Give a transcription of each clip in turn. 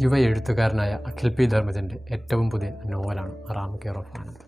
യുവ എഴുത്തുകാരനായ അഖിൽ പി ധർമ്മജന്റെ ഏറ്റവും പുതിയ നോവലാണ് റാം കെയർ ഓഫ് ആനന്ദ്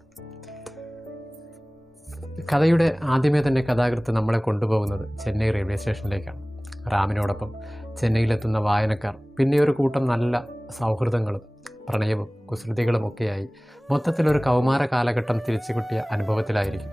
കഥയുടെ ആദ്യമേ തന്നെ കഥാകൃത്ത് നമ്മളെ കൊണ്ടുപോകുന്നത് ചെന്നൈ റെയിൽവേ സ്റ്റേഷനിലേക്കാണ്. റാമിനോടൊപ്പം ചെന്നൈയിലെത്തുന്ന വായനക്കാർ പിന്നെ ഒരു കൂട്ടം നല്ല സൗഹൃദങ്ങളും പ്രണയവും കുസൃതികളും ഒക്കെയായി മൊത്തത്തിലൊരു കൗമാര കാലഘട്ടം തിരിച്ചു കിട്ടിയ അനുഭവത്തിലായിരിക്കും.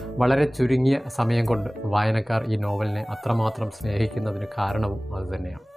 വളരെ ചുരുങ്ങിയ സമയം കൊണ്ട് വായനക്കാർ ഈ നോവലിനെ അത്രമാത്രം സ്നേഹിക്കുന്നതിന് കാരണവും അതുതന്നെയാണ്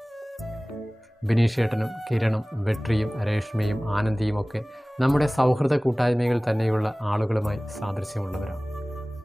ബിനീഷേട്ടനും കിരണും വെട്രിയും രേഷ്മയും ആനന്ദിയും ഒക്കെ നമ്മുടെ സൗഹൃദ കൂട്ടായ്മയിൽ തന്നെയുള്ള ആളുകളുമായി സാദൃശ്യമുള്ളവരാണ്.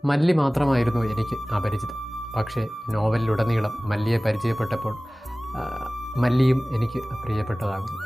മല്ലി മാത്രമായിരുന്നു എനിക്ക് അപരിചിതം. പക്ഷേ നോവലിലുടനീളം മല്ലിയെ പരിചയപ്പെട്ടപ്പോൾ മല്ലിയും എനിക്ക് പ്രിയപ്പെട്ടതാകുന്നു.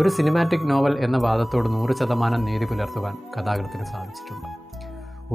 ഒരു സിനിമാറ്റിക് നോവൽ എന്ന വാദത്തോട് നൂറ് ശതമാനം നീതി പുലർത്തുവാൻ കഥാകൃത്തിന് സാധിച്ചിട്ടുണ്ട്.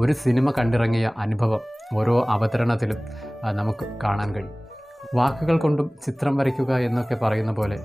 ഒരു സിനിമ കണ്ടിറങ്ങിയ അനുഭവം ഓരോ അവതരണത്തിലും നമുക്ക് കാണാൻ കഴിയും. വാക്കുകൾ കൊണ്ടും ചിത്രം വരയ്ക്കുക എന്നൊക്കെ പറയുന്ന പോലെ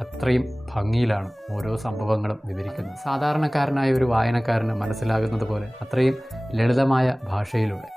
അത്രയും ഭംഗിയിലാണ് ഓരോ സംഭവങ്ങളും വിവരിക്കുന്നത്. സാധാരണക്കാരനായ ഒരു വായനക്കാരന് മനസ്സിലാകുന്നത് പോലെ അത്രയും ലളിതമായ ഭാഷയിലൂടെ.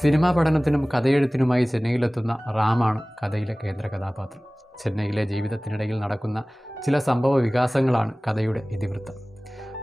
സിനിമാ പഠനത്തിനും കഥയെഴുത്തിനുമായി ചെന്നൈയിലെത്തുന്ന റാമാണ് കഥയിലെ കേന്ദ്ര കഥാപാത്രം. ചെന്നൈയിലെ ജീവിതത്തിനിടയിൽ നടക്കുന്ന ചില സംഭവ വികാസങ്ങളാണ് കഥയുടെ ഇതിവൃത്തം.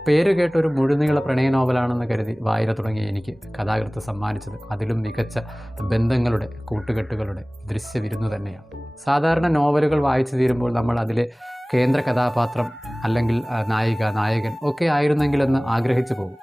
പേര് കേട്ടൊരു മുഴുനീള പ്രണയ നോവലാണെന്ന് കരുതി വായന തുടങ്ങിയ എനിക്ക് കഥാകൃത്ത് സമ്മാനിച്ചത്. അതിലും മികച്ച ബന്ധങ്ങളുടെ കൂട്ടുകെട്ടുകളുടെ ദൃശ്യവിരുന്നു തന്നെയാണ്. സാധാരണ നോവലുകൾ വായിച്ചു തീരുമ്പോൾ നമ്മൾ അതിലെ കേന്ദ്ര കഥാപാത്രം അല്ലെങ്കിൽ നായിക നായകൻ ഒക്കെ ആയിരുന്നെങ്കിലെന്ന് ആഗ്രഹിച്ചു പോകും.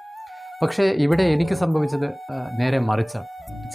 പക്ഷേ ഇവിടെ എനിക്ക് സംഭവിച്ചത് നേരെ മറിച്ചാണ്.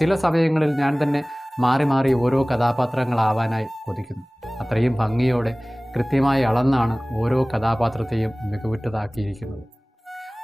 ചില സമയങ്ങളിൽ ഞാൻ തന്നെ മാറി മാറി ഓരോ കഥാപാത്രങ്ങളാവാനായി കൊതിക്കുന്നു. അത്രയും ഭംഗിയോടെ കൃത്യമായി അളന്നാണ് ഓരോ കഥാപാത്രത്തെയും മികവുറ്റതാക്കിയിരിക്കുന്നത്.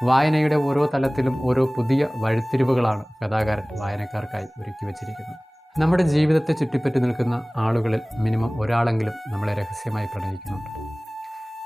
വായനയുടെ ഓരോ തലത്തിലും ഓരോ പുതിയ വഴിത്തിരിവുകളാണ് കഥാകാരൻ വായനക്കാർക്കായി ഒരുക്കി വച്ചിരിക്കുന്നത്. നമ്മുടെ ജീവിതത്തെ ചുറ്റിപ്പറ്റി നിൽക്കുന്ന ആളുകളിൽ മിനിമം ഒരാളെങ്കിലും നമ്മളെ രഹസ്യമായി പ്രണയിക്കുന്നുണ്ട്.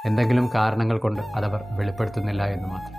എന്തെങ്കിലും കാരണങ്ങൾ കൊണ്ട് അതവർ വെളിപ്പെടുത്തുന്നില്ല എന്ന് മാത്രം.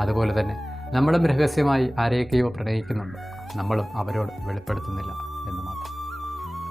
അതുപോലെ തന്നെ നമ്മളും രഹസ്യമായി ആരെയൊക്കെയോ പ്രണയിക്കുന്നുണ്ട്. നമ്മളും അവരോട് വെളിപ്പെടുത്തുന്നില്ല എന്ന് മാത്രം.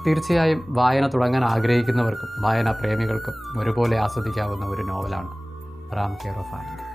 തീർച്ചയായും വായന തുടങ്ങാൻ ആഗ്രഹിക്കുന്നവർക്കും വായനാ പ്രേമികൾക്കും ഒരുപോലെ ആസ്വദിക്കാവുന്ന ഒരു നോവലാണ് റാം കെയർ ഓഫ് ആനന്ദ്.